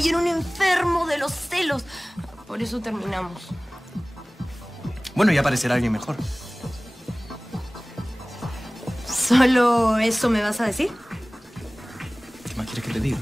y era un enfermo de los celos. Por eso terminamos. Bueno, ya aparecerá alguien mejor. ¿Solo eso me vas a decir? ¿Qué más quieres que te diga?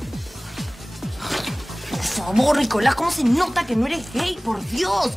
Por favor, Nicolás, ¿cómo se nota que no eres gay? Por Dios.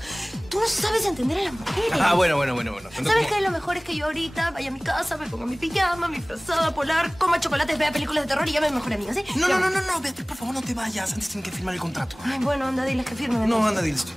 Tú no sabes entender a las mujeres. Ah, bueno, bueno, bueno, bueno. ¿Sabes como- qué? Lo mejor es que yo ahorita vaya a mi casa, me ponga mi pijama, mi frazada polar, coma chocolates, vea películas de terror y llame a mi mejor amiga, ¿sí? No, no, no, no, no, Beatriz, por favor, no te vayas. Antes tienen que firmar el contrato. Ay, bueno, anda, diles que firmen. No, anda, diles tú.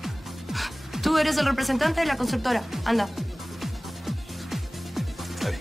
Tú eres el representante de la constructora. Anda. Está bien.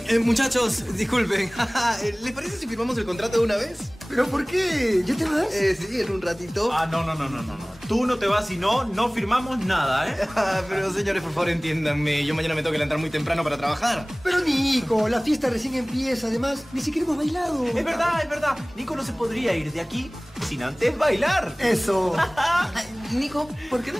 Eh, muchachos, disculpen. ¿Les parece si firmamos el contrato de una vez? ¿Pero por qué? ¿Ya te vas? Eh, sí, en un ratito. Ah, no, no, no, no, no. no. Tú no te vas y no, no firmamos nada, ¿eh? Ah, pero señores, por favor, entiéndanme. Yo mañana me tengo que levantar muy temprano para trabajar. Pero Nico, la fiesta recién empieza. Además, ni siquiera hemos bailado. Es verdad, es verdad. Nico no se podría ir de aquí sin antes bailar. Eso. Nico, ¿por qué no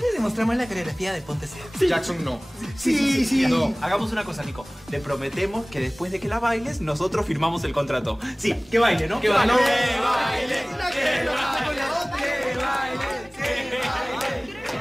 le demostramos la coreografía de Ponte C? Jackson, no. Sí, sí. No, hagamos una cosa, Nico. Le prometemos que después de que la bailes, nosotros firmamos el contrato. Sí, que baile, ¿no? Que baile.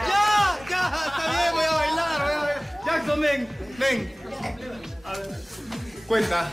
¡Ya! ¡Ya! Está bien, voy a bailar, voy a bailar. Jackson, ven, ven. Cuenta.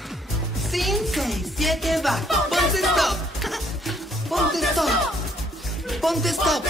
5, 6, 7, va. Ponte stop. Ponte stop. Ponte stop.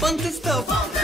Ponte stop. Ponte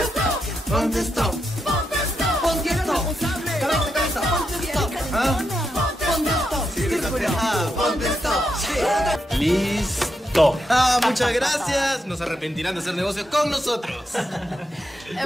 Listo. Ah, muchas gracias. Nos arrepentirán de hacer negocios con nosotros.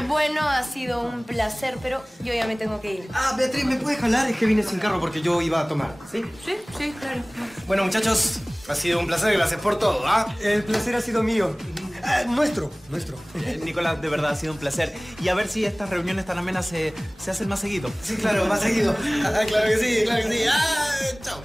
Bueno, ha sido un placer, pero yo ya me tengo que ir. Ah, Beatriz, ¿me puedes jalar? Es que vine sin carro porque yo iba a tomar. ¿Sí? Sí, sí, claro. Bueno, muchachos, ha sido un placer. Gracias por todo, ¿ah? El placer ha sido mío. Eh, nuestro, nuestro. Eh, Nicolás, de verdad ha sido un placer. Y a ver si estas reuniones tan amenas se, se hacen más seguido. Sí, claro, más seguido. Ah, claro que sí, claro que sí. Ah, chao.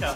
Chao.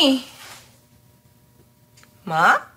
Mami. ¿Ma?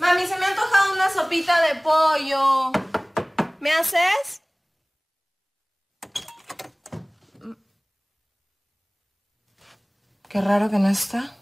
Mami, se me ha antojado una sopita de pollo. ¿Me haces? Qué raro que no está.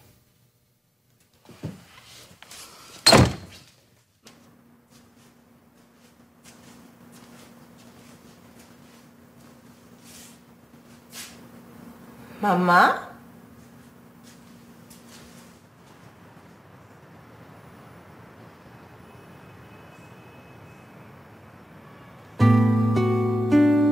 ¿Mamá?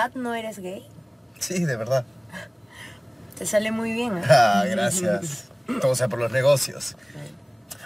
Verdad no eres gay? Sí, de verdad. Te sale muy bien, ¿eh? Ah, gracias. Todo sea por los negocios.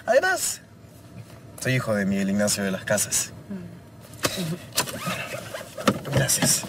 Además, soy hijo de Miguel Ignacio de las Casas. Gracias.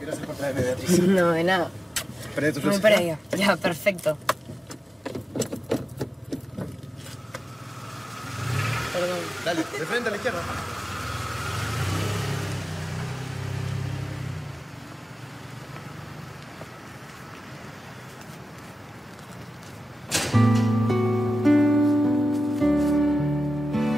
Gracias por traerme, Beatriz. No, de nada. Allá. Ya, perfecto. Perdón. Dale, de frente a la izquierda.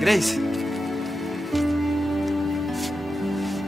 Grace.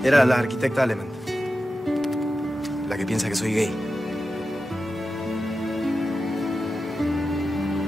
Era la arquitecta Element. La que piensa que soy gay.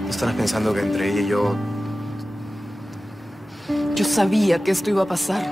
¿No estarás pensando que entre ella y yo Yo sabía que esto iba a pasar.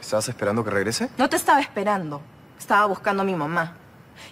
¿Estabas esperando que regrese? No te estaba esperando. Estaba buscando a mi mamá.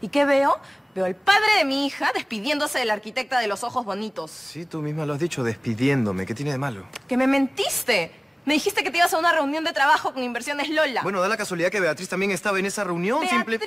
¿Y qué veo? Veo al padre de mi hija despidiéndose de la arquitecta de los ojos bonitos. Sí, tú misma lo has dicho, despidiéndome. ¿Qué tiene de malo? ¡Que me mentiste! Me dijiste que te ibas a una reunión de trabajo con Inversiones Lola. Bueno, da la casualidad que Beatriz también estaba en esa reunión. Simple...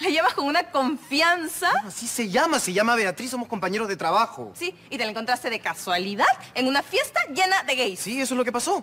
La llamas con una confianza. Así se llama, se llama Beatriz, somos compañeros de trabajo. Sí, y te la encontraste de casualidad en una fiesta llena de gays. Sí, eso es lo que pasó.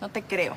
No te creo.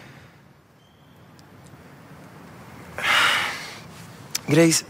Grace,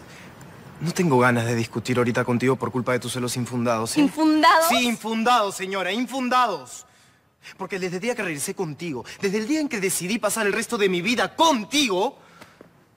no tengo ganas de discutir ahorita contigo por culpa de tus celos infundados. ¿sí? ¿Infundados? Sí, infundados, señora, infundados. Porque desde el día que regresé contigo, desde el día en que decidí pasar el resto de mi vida contigo,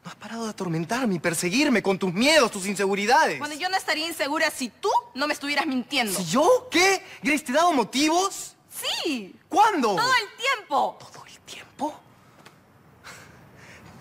no has parado de atormentarme y perseguirme con tus miedos, tus inseguridades. Bueno, yo no estaría insegura si tú no me estuvieras mintiendo. ¿Si yo? ¿Qué? ¿Grace, te he dado motivos? Sí. ¿Cuándo? Todo el tiempo. ¿Todo el tiempo?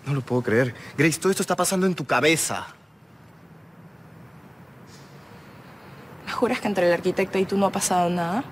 No lo puedo creer. Grace, todo esto está pasando en tu cabeza. ¿Me juras que entre el arquitecto y tú no ha pasado nada?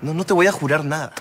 No, no te voy a jurar nada.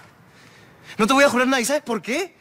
No te voy a jurar nada. ¿Y sabes por qué?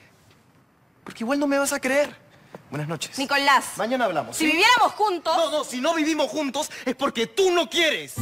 Porque igual no me vas a creer. Buenas noches. Nicolás. Mañana hablamos. Si ¿sí? viviéramos juntos... No, no, si no vivimos juntos es porque tú no quieres.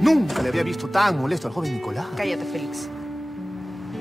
Nunca le había visto tan molesto al joven Nicolás. Cállate, Félix.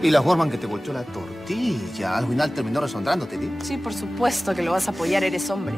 Y la forma en que te volteó la tortilla. Al final terminó resondrándote, ¿sí? Sí, por supuesto que lo vas a apoyar, eres hombre.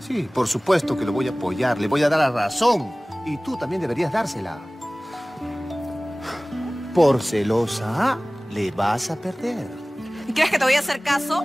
Sí, por supuesto que lo voy a apoyar. Le voy a dar la razón. Y tú también deberías dársela. Por celosa, le vas a perder. ¿Y crees que te voy a hacer caso?